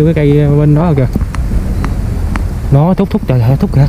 vô cái cây bên đó kìa. Nó thúc thúc trời ơi thúc kìa.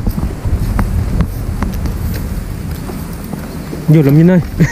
Vô làm như ơi.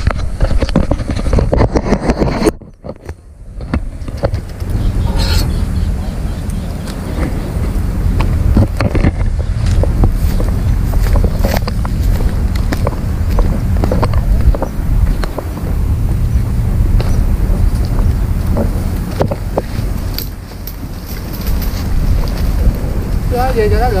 Chưa gì cho nó được.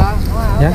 Dạ.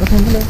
có thêm cái đi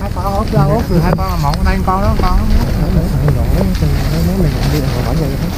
Hai con ốp ra ốp từ hai con là một đây con đó con. Ở nữa phải nhỏ từng nó nó mình đi ở hỏi vậy hết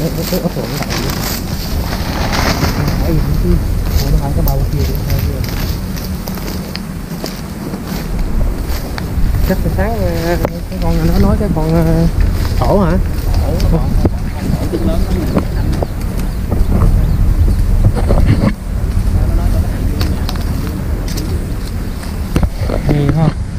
nó nó nó ấp rồi nó tại phải gì cũng chi nó phải cái bao kia đi kia chắc là sáng ờ, cái con nó nói cái con ờ, thổ hả Hay không? Ừ,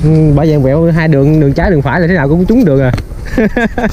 Ừ, bởi vậy quẹo hai đường đường trái đường phải là thế nào cũng trúng được à Ha ha ha.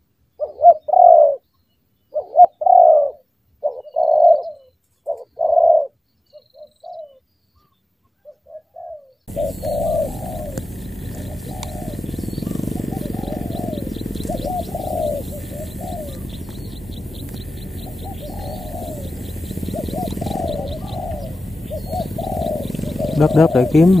Đớp đớp để kiếm.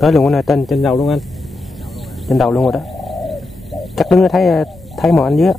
Tới luôn cái này, tên trên đầu luôn anh. Trên đầu luôn rồi đó. Chắc đứng thấy thấy màu anh dưới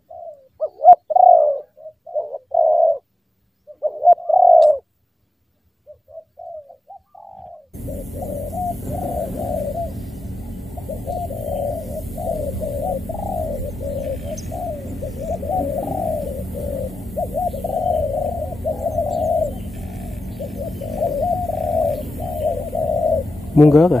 muốn gớt rồi.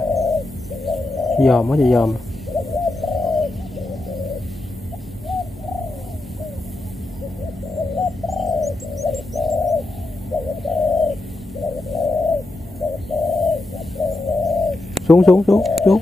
Dòm quá thì dòm. Xuống xuống xuống xuống.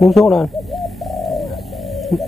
Muốn xuống rồi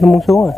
nó muốn xuống rồi.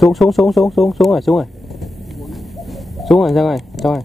Xuống xuống xuống xuống xuống xuống rồi xuống rồi xuống rồi sao rồi sao rồi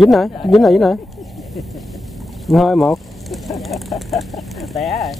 dính rồi dính rồi dính rồi. Thôi một. Té rồi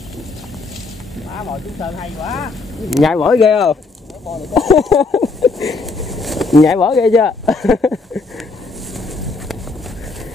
má mồi chú sơn hay quá. Nhảy vỡ ghê không? Nhảy vỡ ghê chưa?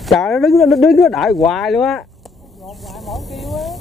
Trời nó đứng nó đứng nó đợi hoài luôn á.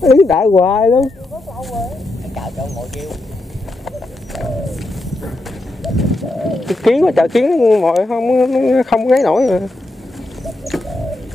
Đứng đợi hoài luôn. Kiến quá trời kiến mọi không không gáy nổi mà tiền mọi đi Vinh nó chạy xuống dưới kia còn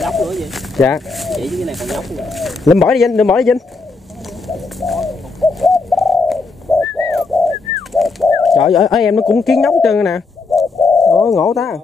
nhóc nữa gì dạ dưới cái này còn nhóc nữa lên bỏ đi Vinh lên bỏ đi Vinh trời ơi ở em nó cũng kiến nhóc hết trơn rồi nè. Ồ, ngộ ta.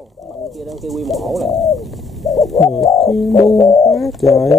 Ừ, bu quá trời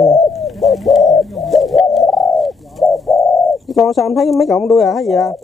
con sao em thấy mấy cọng đuôi à hay gì à?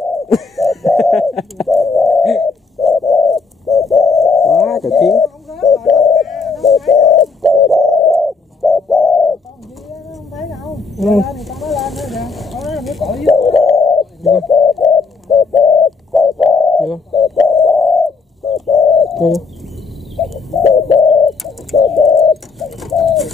Quá trời kiến.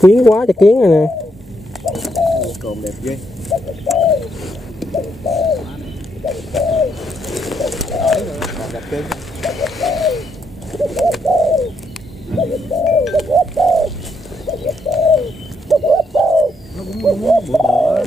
Kiến quá trời kiến rồi nè. Cồn đẹp ghê. Còn đẹp nó cũng cũng bữa bữa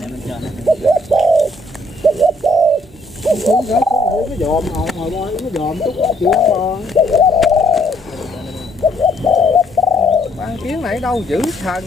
xuống gái xuống lại cái dòm hồi hồi bôi cái dòm chút chịu lắm rồi ban kiến này đâu giữ thần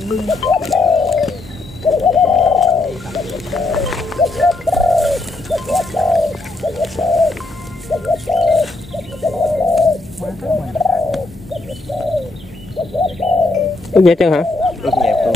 ướt nhẹ chân hả ướt nhẹp luôn.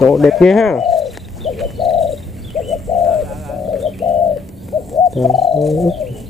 Ồ, đẹp ghê ha.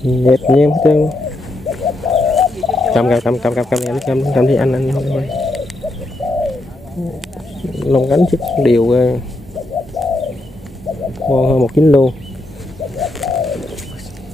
Đẹp như em hết trơn. Cầm cầm cầm cầm cầm cầm cầm cầm cầm thì anh anh lông cánh chích đều ờ, ngon hơn một chín luôn.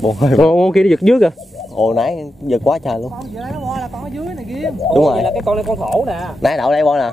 Buồn hơi con kia nó giật dưới kìa ồ nãy giật quá trời luôn. Con dưới bo là con ở dưới này kia. Đúng rồi. là cái con này con thổ nè. Nãy đậu đây bon nè.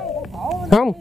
Không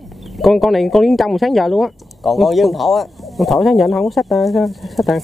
con con này con yến trong sáng giờ luôn á. Còn con dương thổ á. Con thổi sáng giờ nó không có sách ờ, sách- sách tăng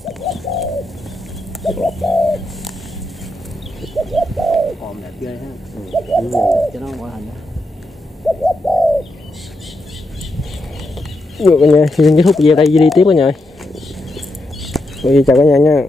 còn đẹp ghê ha. Ừ. cho nó ngoại hình được cả nhà xin kết thúc video đây đi tiếp cả nhà Bây giờ chào cả nhà nha